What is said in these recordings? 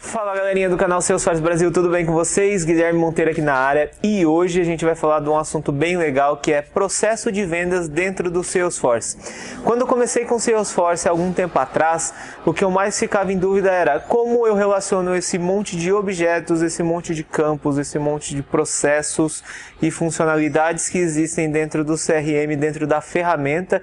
Fala galerinha do canal Salesforce Brasil, tudo bem com vocês? Guilherme Monteiro aqui na área e hoje a gente vai falar de um assunto bem legal que é processo de vendas dentro do Salesforce. Quando eu comecei com Salesforce algum tempo atrás, o que eu mais ficava em dúvida era como eu relaciono esse monte de objetos, esse monte de campos, esse monte de processos e funcionalidades que existem dentro do CRM, dentro da ferramenta.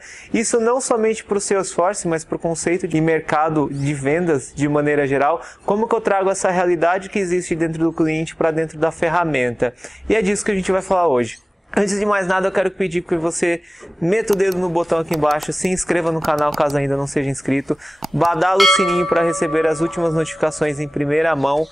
Isso não somente para o Salesforce, mas para o conceito de mercado de vendas de maneira geral. Como que eu trago essa realidade que existe dentro do cliente para dentro da ferramenta. E é disso que a gente vai falar hoje. Antes de mais nada, eu quero pedir que você meta o dedo no botão aqui embaixo, se inscreva no canal caso ainda não seja inscrito, badala o sininho para receber as últimas notificações em primeira mão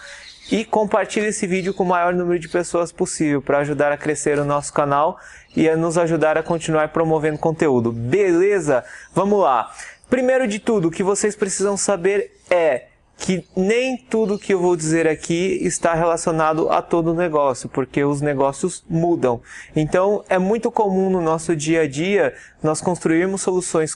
e compartilhe esse vídeo com o maior número de pessoas possível para ajudar a crescer o nosso canal e a nos ajudar a continuar promovendo conteúdo. Beleza? Vamos lá. Primeiro de tudo, o que vocês precisam saber é que nem tudo que eu vou dizer aqui está relacionado a todo negócio, porque os negócios mudam. Então, é muito comum no nosso dia a dia nós construirmos soluções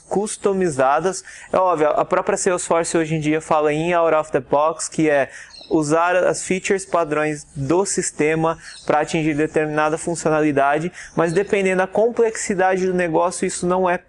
customizadas. É óbvio, a própria Salesforce hoje em dia fala em out of the box, que é usar as features padrões do sistema para atingir determinada funcionalidade, mas dependendo da complexidade do negócio, isso não é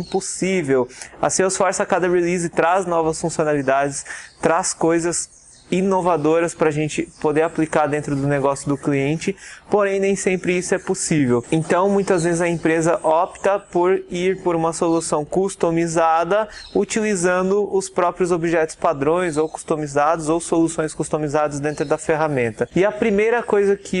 possível. A Salesforce a cada release traz novas funcionalidades, traz coisas inovadoras para a gente poder aplicar dentro do negócio do cliente, porém nem sempre isso é possível. Então muitas vezes a empresa opta por ir por uma solução customizada, utilizando os próprios objetos padrões ou customizados ou soluções customizadas dentro da ferramenta. E a primeira coisa que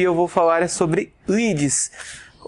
eu vou falar é sobre leads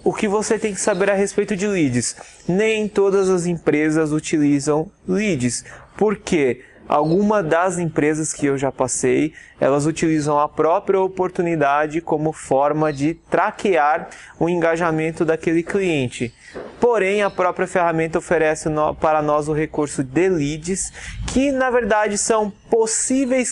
o que você tem que saber a respeito de leads. Nem todas as empresas utilizam leads. Por quê? Alguma das empresas que eu já passei, elas utilizam a própria oportunidade como forma de traquear o engajamento daquele cliente. Porém, a própria ferramenta oferece para nós o recurso de leads, que na verdade são possíveis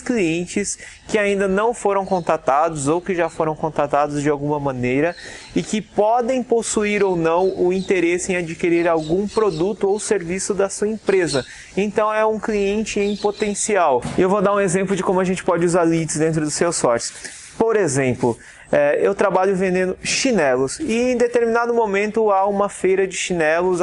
clientes que ainda não foram contatados ou que já foram contatados de alguma maneira e que podem possuir ou não o interesse em adquirir algum produto ou serviço da sua empresa. Então é um cliente em potencial. Eu vou dar um exemplo de como a gente pode usar leads dentro do Salesforce. Por exemplo, é, eu trabalho vendendo chinelos e em determinado momento há uma feira de chinelos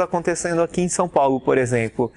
acontecendo aqui em São Paulo, por exemplo.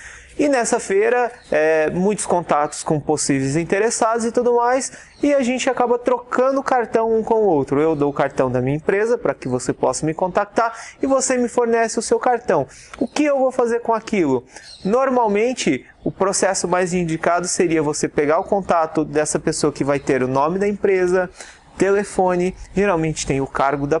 E nessa feira, é, muitos contatos com possíveis interessados e tudo mais, e a gente acaba trocando cartão um com o outro. Eu dou o cartão da minha empresa para que você possa me contactar e você me fornece o seu cartão. O que eu vou fazer com aquilo? Normalmente, o processo mais indicado seria você pegar o contato dessa pessoa que vai ter o nome da empresa, telefone, geralmente tem o cargo da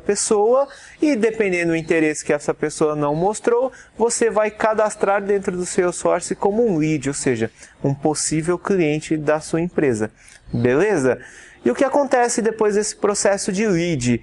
pessoa e dependendo do interesse que essa pessoa não mostrou, você vai cadastrar dentro do seu source como um lead, ou seja, um possível cliente da sua empresa. Beleza? E o que acontece depois desse processo de lead?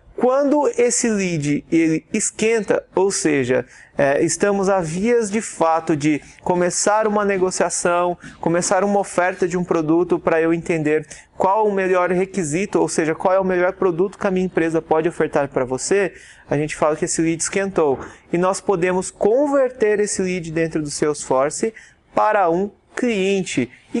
Quando esse lead ele esquenta, ou seja, é, estamos a vias de fato de começar uma negociação, começar uma oferta de um produto para eu entender qual o melhor requisito, ou seja, qual é o melhor produto que a minha empresa pode ofertar para você, a gente fala que esse lead esquentou. E nós podemos converter esse lead dentro do Salesforce para um cliente. E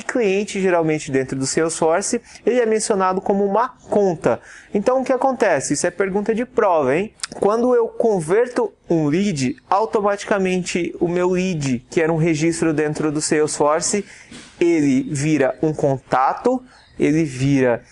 cliente, geralmente dentro do Salesforce, ele é mencionado como uma conta. Então o que acontece? Isso é pergunta de prova, hein? Quando eu converto um lead, automaticamente o meu lead, que era um registro dentro do Salesforce, ele vira um contato, ele vira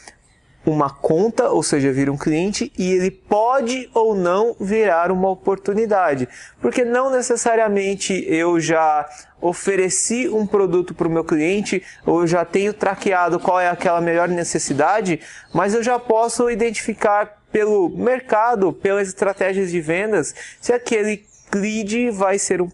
uma conta, ou seja, vira um cliente, e ele pode ou não virar uma oportunidade. Porque não necessariamente eu já ofereci um produto para o meu cliente, ou eu já tenho traqueado qual é aquela melhor necessidade, mas eu já posso identificar pelo mercado, pelas estratégias de vendas, se aquele lead vai ser um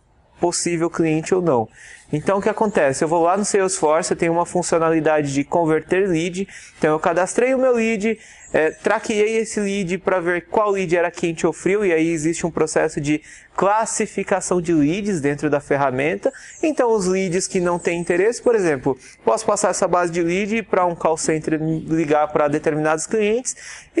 possível cliente ou não. Então o que acontece? Eu vou lá no Salesforce, eu tenho uma funcionalidade de converter lead. Então eu cadastrei o meu lead, é, traqueei esse lead para ver qual lead era quente ou frio, e aí existe um processo de classificação de leads dentro da ferramenta. Então os leads que não têm interesse, por exemplo, posso passar essa base de lead para um call center ligar para determinados clientes e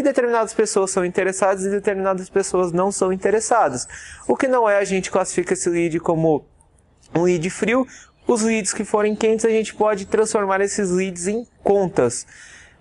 determinadas pessoas são interessadas e determinadas pessoas não são interessadas. O que não é a gente classifica esse lead como um lead frio, os leads que forem quentes a gente pode transformar esses leads em contas.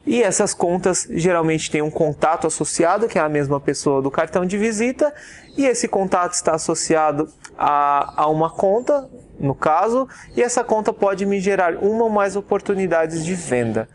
E essas contas geralmente têm um contato associado, que é a mesma pessoa do cartão de visita, e esse contato está associado a, a uma conta, no caso, e essa conta pode me gerar uma ou mais oportunidades de venda.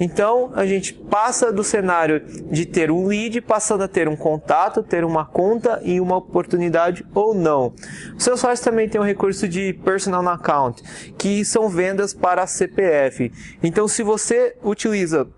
Então a gente passa do cenário de ter um lead, passando a ter um contato, ter uma conta e uma oportunidade ou não. O Salesforce também tem um recurso de personal account, que são vendas para CPF. Então se você utiliza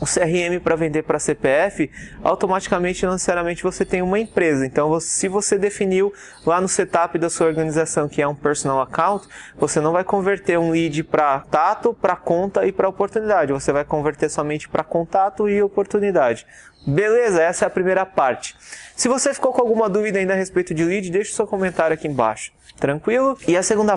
o CRM para vender para CPF, automaticamente, não necessariamente você tem uma empresa. Então, se você definiu lá no setup da sua organização que é um personal account, você não vai converter um lead para tato, para conta e para oportunidade. Você vai converter somente para contato e oportunidade. Beleza, essa é a primeira parte. Se você ficou com alguma dúvida ainda a respeito de lead, deixe seu comentário aqui embaixo. Tranquilo? E a segunda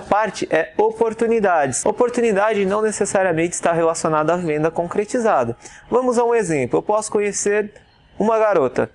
parte é oportunidades. Oportunidade não necessariamente está relacionada à venda concretizada. Vamos a um exemplo. Eu posso conhecer uma garota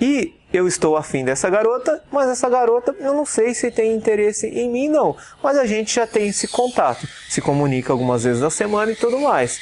e eu estou afim dessa garota, mas essa garota eu não sei se tem interesse em mim não. Mas a gente já tem esse contato, se comunica algumas vezes na semana e tudo mais.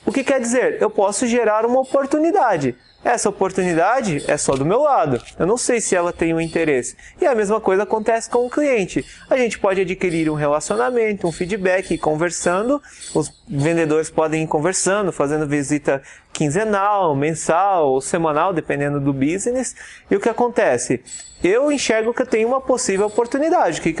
O que quer dizer? Eu posso gerar uma oportunidade. Essa oportunidade é só do meu lado. Eu não sei se ela tem um interesse. E a mesma coisa acontece com o cliente. A gente pode adquirir um relacionamento, um feedback, conversando. Os vendedores podem ir conversando, fazendo visita quinzenal, mensal ou semanal, dependendo do business. E o que acontece? Eu enxergo que eu tenho uma possível oportunidade. O que, que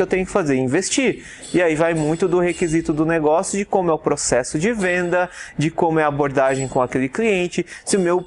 eu tenho que fazer? Investir. E aí vai muito do requisito do negócio, de como é o processo de venda, de como é a abordagem com aquele cliente, se o meu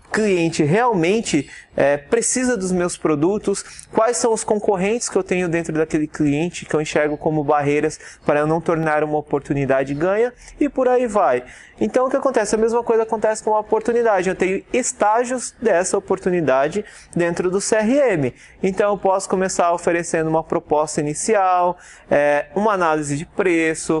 cliente realmente é, precisa dos meus produtos, quais são os concorrentes que eu tenho dentro daquele cliente que eu enxergo como barreiras para eu não tornar uma oportunidade ganha e por aí vai. Então o que acontece? A mesma coisa acontece com a oportunidade. Eu tenho estágios dessa oportunidade dentro do CRM. Então eu posso começar oferecendo uma proposta inicial, é, uma análise de preço,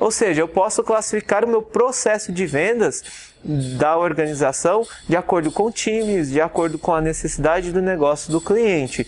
ou seja, eu posso classificar o meu processo de vendas da organização de acordo com times, de acordo com a necessidade do negócio do cliente.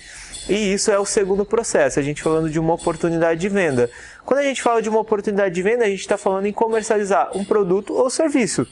E isso é o segundo processo, a gente falando de uma oportunidade de venda. Quando a gente fala de uma oportunidade de venda, a gente está falando em comercializar um produto ou serviço.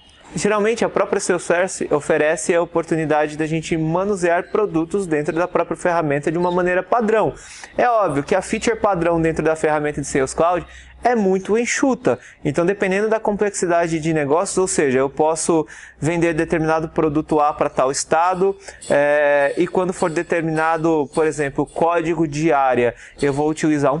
Geralmente a própria Salesforce oferece a oportunidade da gente manusear produtos dentro da própria ferramenta de uma maneira padrão. É óbvio que a feature padrão dentro da ferramenta de Sales Cloud é muito enxuta. Então, dependendo da complexidade de negócios, ou seja, eu posso vender determinado produto A para tal estado, é, e quando for determinado, por exemplo, código de área, eu vou utilizar um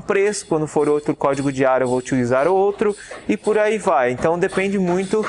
preço, quando for outro código de área, eu vou utilizar outro, e por aí vai. Então, depende muito.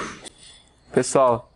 Pessoal,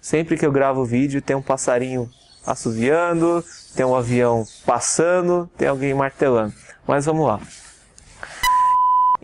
sempre que eu gravo vídeo, tem um passarinho assoviando, tem um avião passando, tem alguém martelando. Mas vamos lá.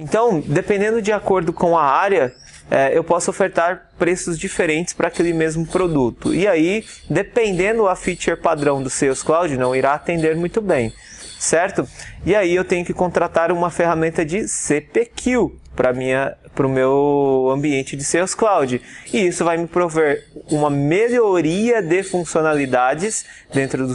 Então, dependendo de acordo com a área, é, eu posso ofertar preços diferentes para aquele mesmo produto. E aí, dependendo a feature padrão do Sales Cloud, não irá atender muito bem, certo? E aí eu tenho que contratar uma ferramenta de CPQ para minha para o meu ambiente de Sales Cloud. E isso vai me prover uma melhoria de funcionalidades dentro do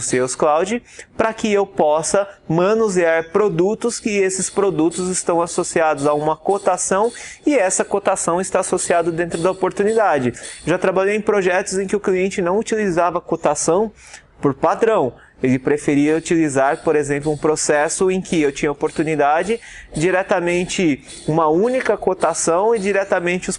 Sales Cloud para que eu possa manusear produtos que esses produtos estão associados a uma cotação e essa cotação está associada dentro da oportunidade. Já trabalhei em projetos em que o cliente não utilizava cotação por padrão, ele preferia utilizar, por exemplo, um processo em que eu tinha oportunidade diretamente uma única cotação e diretamente os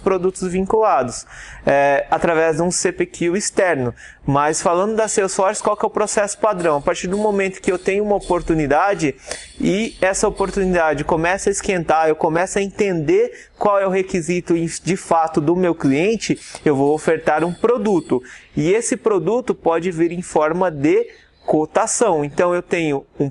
produtos vinculados, é, através de um CPQ externo. Mas falando da Salesforce, qual que é o processo padrão? A partir do momento que eu tenho uma oportunidade e essa oportunidade começa a esquentar, eu começo a entender qual é o requisito de fato do meu cliente, eu vou ofertar um produto. E esse produto pode vir em forma de cotação. Então eu tenho um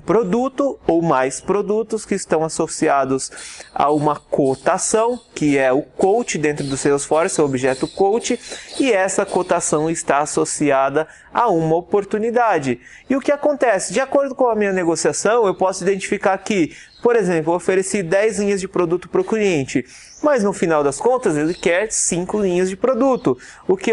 produto ou mais produtos que estão associados a uma cotação, que é o quote dentro do Salesforce, o objeto quote, e essa cotação está associada a uma oportunidade. E o que acontece? De acordo com a minha negociação, eu posso identificar que, por exemplo, eu ofereci 10 linhas de produto para o cliente, mas no final das contas ele quer 5 linhas de produto. O que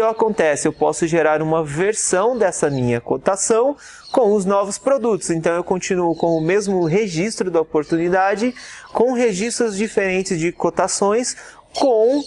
acontece? Eu posso gerar uma versão dessa minha cotação com os novos produtos. Então eu continuo com o mesmo registro da oportunidade, com registros diferentes de cotações, com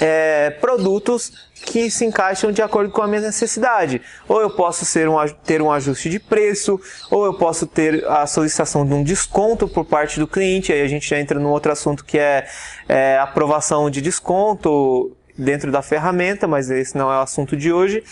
é, produtos que se encaixam de acordo com a minha necessidade. Ou eu posso ser um, ter um ajuste de preço, ou eu posso ter a solicitação de um desconto por parte do cliente. Aí a gente já entra num outro assunto que é, é aprovação de desconto dentro da ferramenta, mas esse não é o assunto de hoje.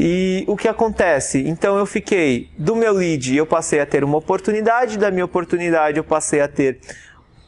E o que acontece? Então eu fiquei do meu lead, eu passei a ter uma oportunidade, da minha oportunidade eu passei a ter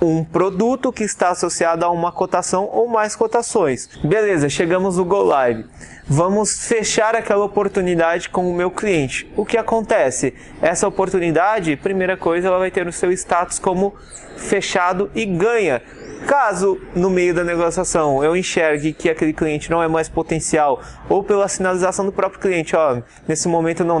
um produto que está associado a uma cotação ou mais cotações. Beleza, chegamos no Go Live. Vamos fechar aquela oportunidade com o meu cliente. O que acontece? Essa oportunidade, primeira coisa, ela vai ter o seu status como fechado e ganha Caso no meio da negociação eu enxergue que aquele cliente não é mais potencial, ou pela sinalização do próprio cliente, ó, nesse momento não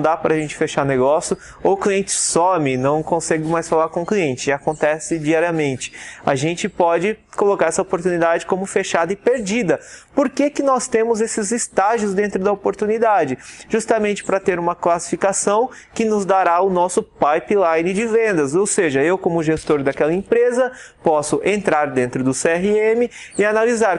dá para a gente fechar negócio, ou o cliente some, não consegue mais falar com o cliente, e acontece diariamente. A gente pode colocar essa oportunidade como fechada e perdida. Por que, que nós temos esses estágios dentro da oportunidade? Justamente para ter uma classificação que nos dará o nosso pipeline de vendas, ou seja, eu como gestor daquela empresa posso entrar dentro dentro do CRM e analisar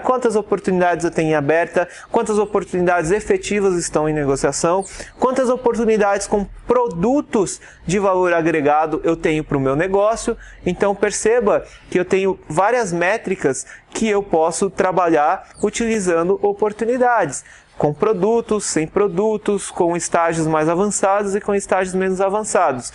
quantas oportunidades eu tenho aberta, quantas oportunidades efetivas estão em negociação, quantas oportunidades com produtos de valor agregado eu tenho para o meu negócio. Então perceba que eu tenho várias métricas que eu posso trabalhar utilizando oportunidades com produtos, sem produtos, com estágios mais avançados e com estágios menos avançados.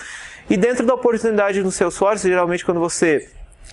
E dentro da oportunidade no Salesforce, geralmente quando você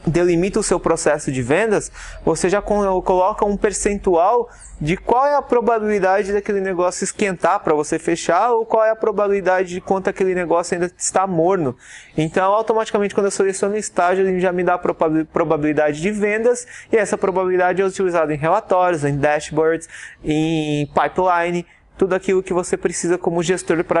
delimita o seu processo de vendas, você já coloca um percentual de qual é a probabilidade daquele negócio esquentar para você fechar ou qual é a probabilidade de quanto aquele negócio ainda está morno. Então, automaticamente, quando eu seleciono estágio, ele já me dá a probabilidade de vendas e essa probabilidade é utilizada em relatórios, em dashboards, em pipeline tudo aquilo que você precisa como gestor para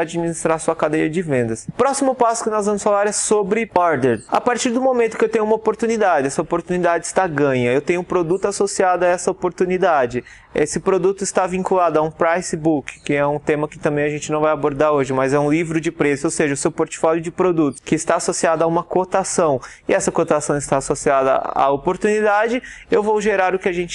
administrar sua cadeia de vendas. Próximo passo que nós vamos falar é sobre order. A partir do momento que eu tenho uma oportunidade, essa oportunidade está ganha, eu tenho um produto associado a essa oportunidade. Esse produto está vinculado a um price book, que é um tema que também a gente não vai abordar hoje, mas é um livro de preço, ou seja, o seu portfólio de produtos, que está associado a uma cotação. E essa cotação está associada à oportunidade, eu vou gerar o que a gente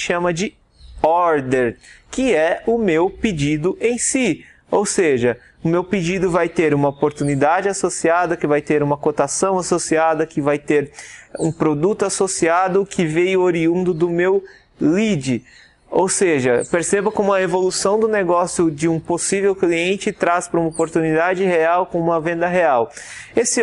chama de order, que é o meu pedido em si. Ou seja, o meu pedido vai ter uma oportunidade associada, que vai ter uma cotação associada, que vai ter um produto associado que veio oriundo do meu lead. Ou seja, perceba como a evolução do negócio de um possível cliente traz para uma oportunidade real com uma venda real. Esse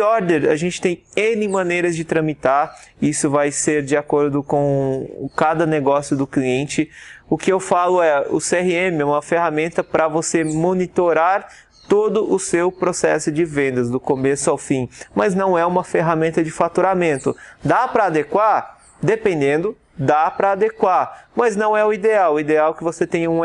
order a gente tem N maneiras de tramitar, isso vai ser de acordo com cada negócio do cliente. O que eu falo é, o CRM é uma ferramenta para você monitorar todo o seu processo de vendas, do começo ao fim, mas não é uma ferramenta de faturamento. Dá para adequar? Dependendo dá para adequar, mas não é o ideal. O ideal é que você tenha um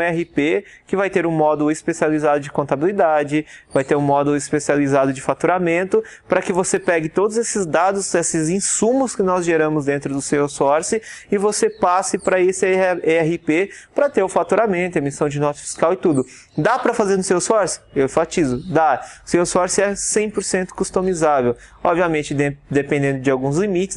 ERP que vai ter um módulo especializado de contabilidade, vai ter um módulo especializado de faturamento, para que você pegue todos esses dados, esses insumos que nós geramos dentro do seu source e você passe para esse ERP para ter o faturamento, emissão de nota fiscal e tudo. Dá para fazer no seu source? Eu enfatizo, dá. O seu source é 100% customizável. Obviamente, de, dependendo de alguns limites,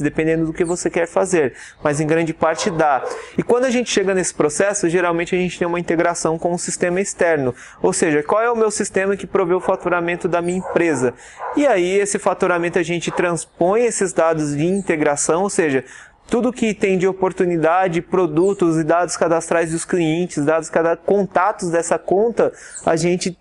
dependendo do que você quer fazer, mas em grande parte parte dá. E quando a gente chega nesse processo, geralmente a gente tem uma integração com um sistema externo. Ou seja, qual é o meu sistema que provê o faturamento da minha empresa? E aí, esse faturamento a gente transpõe esses dados de integração, ou seja, tudo que tem de oportunidade, produtos e dados cadastrais dos clientes, dados contatos dessa conta, a gente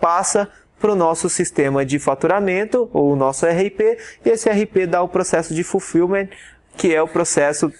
passa para o nosso sistema de faturamento, ou o nosso RP, e esse RP dá o processo de fulfillment, que é o processo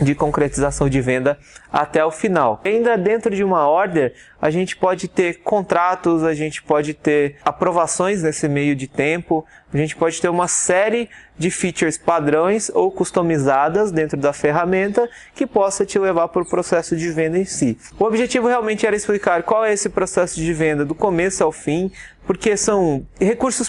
de concretização de venda até o final. Ainda dentro de uma order, a gente pode ter contratos, a gente pode ter aprovações nesse meio de tempo, a gente pode ter uma série de features padrões ou customizadas dentro da ferramenta que possa te levar para o processo de venda em si. O objetivo realmente era explicar qual é esse processo de venda do começo ao fim, porque são recursos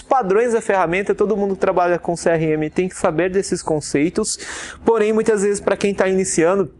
padrões da ferramenta, todo mundo que trabalha com CRM tem que saber desses conceitos, porém muitas vezes para quem está iniciando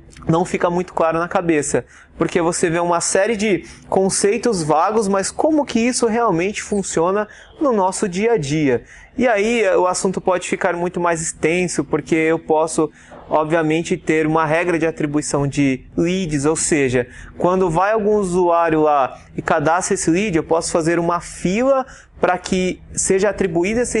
não fica muito claro na cabeça, porque você vê uma série de conceitos vagos, mas como que isso realmente funciona no nosso dia a dia? E aí o assunto pode ficar muito mais extenso, porque eu posso obviamente ter uma regra de atribuição de leads, ou seja, quando vai algum usuário lá e cadastra esse lead, eu posso fazer uma fila para que seja atribuído esse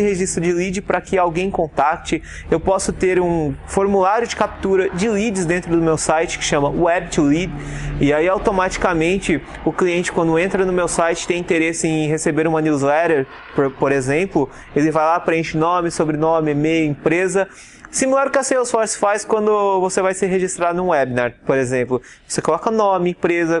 registro de lead para que alguém contacte. Eu posso ter um formulário de captura de leads dentro do meu site que chama Web to Lead e aí automaticamente o cliente quando entra no meu site tem interesse em receber uma newsletter, por, por exemplo, ele vai lá preenche nome, sobrenome, e-mail, empresa Similar ao que a Salesforce faz quando você vai se registrar num webinar, por exemplo. Você coloca nome, empresa,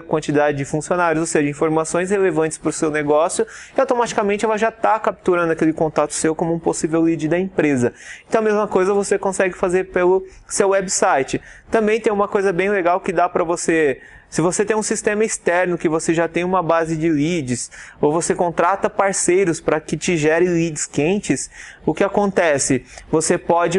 quantidade de funcionários, ou seja, informações relevantes para o seu negócio e automaticamente ela já está capturando aquele contato seu como um possível lead da empresa. Então a mesma coisa você consegue fazer pelo seu website. Também tem uma coisa bem legal que dá para você se você tem um sistema externo que você já tem uma base de leads, ou você contrata parceiros para que te gere leads quentes, o que acontece? Você pode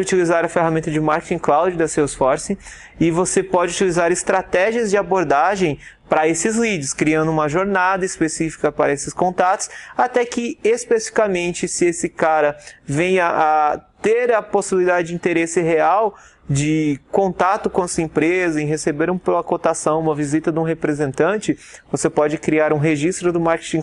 utilizar a ferramenta de Marketing Cloud da Salesforce e você pode utilizar estratégias de abordagem para esses leads, criando uma jornada específica para esses contatos, até que especificamente se esse cara venha a ter a possibilidade de interesse real de contato com essa empresa, em receber uma cotação, uma visita de um representante, você pode criar um registro do Marketing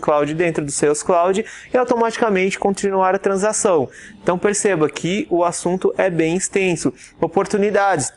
Cloud dentro do Sales Cloud e automaticamente continuar a transação. Então perceba que o assunto é bem extenso. Oportunidades.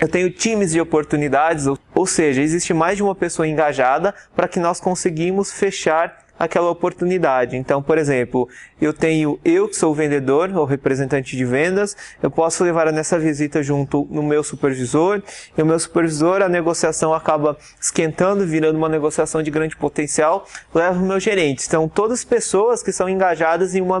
Eu tenho times de oportunidades, ou seja, existe mais de uma pessoa engajada para que nós conseguimos fechar aquela oportunidade. Então, por exemplo, eu tenho eu que sou o vendedor ou representante de vendas, eu posso levar nessa visita junto no meu supervisor, e o meu supervisor, a negociação acaba esquentando, virando uma negociação de grande potencial, leva o meu gerente. Então, todas pessoas que são engajadas em uma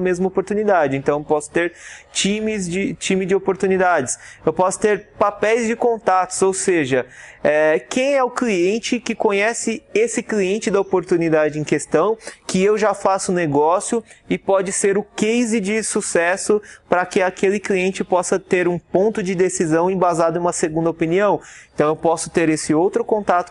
mesma oportunidade. Então, eu posso ter times de time de oportunidades. Eu posso ter papéis de contatos, ou seja, é, quem é o cliente que conhece esse cliente da oportunidade em questão, que eu já faço negócio e pode ser o case de sucesso para que aquele cliente possa ter um ponto de decisão embasado em uma segunda opinião. Então eu posso ter esse outro contato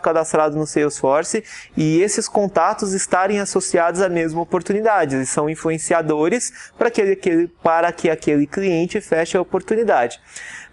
cadastrado no Salesforce e esses contatos estarem associados à mesma oportunidade. Eles são influenciadores para que, aquele, para que aquele cliente feche a oportunidade.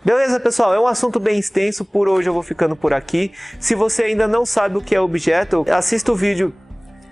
Beleza, pessoal? É um assunto bem extenso. Por hoje eu vou ficando por aqui. Se você ainda não sabe o que é objeto, assista o vídeo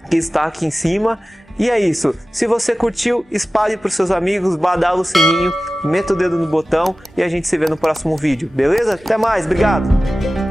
que está aqui em cima. E é isso. Se você curtiu, espalhe para os seus amigos, badala o sininho, meta o dedo no botão e a gente se vê no próximo vídeo. Beleza? Até mais, obrigado!